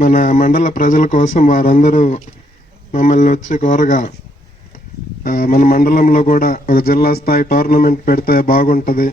మన మండల ప్రజల కోసం వారందరూ మమ్మల్ని వచ్చి కోరగా మన మండలంలో కూడా ఒక జిల్లా స్థాయి టోర్నమెంట్ పెడితే బాగుంటుంది.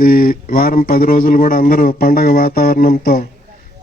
ఈ వారం పది రోజులు కూడా అందరూ పండగ వాతావరణంతో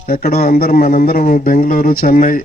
ఎక్కడో అందరం మనందరం బెంగళూరు చెన్నై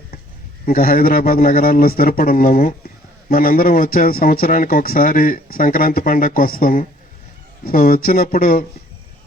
ఇంకా హైదరాబాద్ నగరాల్లో స్థిరపడి ఉన్నాము. మనందరం వచ్చే సంవత్సరానికి ఒకసారి సంక్రాంతి పండగకు వస్తాము. సో వచ్చినప్పుడు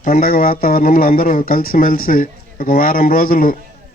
పండగ వాతావరణంలో అందరూ కలిసిమెలిసి ఒక వారం రోజులు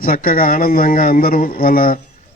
చక్కగా ఆనందంగా అందరూ వాళ్ళ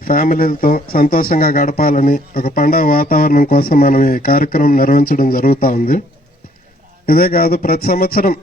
ఫ్యామిలీలతో సంతోషంగా గడపాలని ఒక పండగ వాతావరణం కోసం మనం ఈ కార్యక్రమం నిర్వహించడం జరుగుతూ ఉంది. ఇదే కాదు ప్రతి సంవత్సరం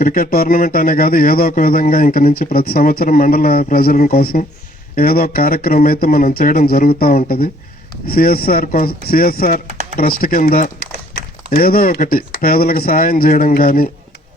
క్రికెట్ టోర్నమెంట్ అనే కాదు ఏదో ఒక విధంగా ఇంక నుంచి ప్రతి సంవత్సరం మండల ప్రజల కోసం ఏదో ఒక కార్యక్రమం అయితే మనం చేయడం జరుగుతూ ఉంటుంది. సిఎస్ఆర్ కోసం సిఎస్ఆర్ ట్రస్ట్ కింద ఏదో ఒకటి పేదలకు సాయం చేయడం కానీ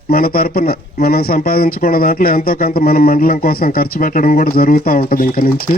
మన తరపున మనం సంపాదించుకున్న దాంట్లో ఎంతో కొంత మన మండలం కోసం ఖర్చు పెట్టడం కూడా జరుగుతూ ఉంటుంది ఇంక నుంచి.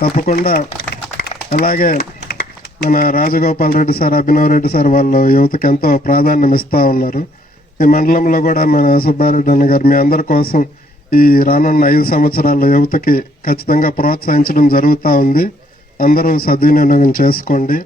తప్పకుండా అలాగే మన రాజగోపాల్ రెడ్డి సార్ అభినవ్ రెడ్డి సార్ వాళ్ళు యువతకి ఎంతో ప్రాధాన్యం ఇస్తూ ఉన్నారు. ఈ మండలంలో కూడా మన సుబ్బారెడ్డి అన్న గారు మీ అందరి కోసం ఈ రానున్న ఐదు సంవత్సరాల యువతకి ఖచ్చితంగా ప్రోత్సహించడం జరుగుతూ ఉంది. అందరూ సద్వినియోగం చేసుకోండి.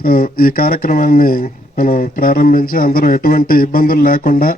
సో ఈ కార్యక్రమాన్ని మనం ప్రారంభించి అందరూ ఎటువంటి ఇబ్బందులు లేకుండా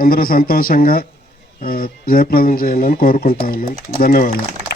అందరూ సంతోషంగా జయప్రదం చేయండి అని కోరుకుంటా ఉన్నాను ధన్యవాదాలు.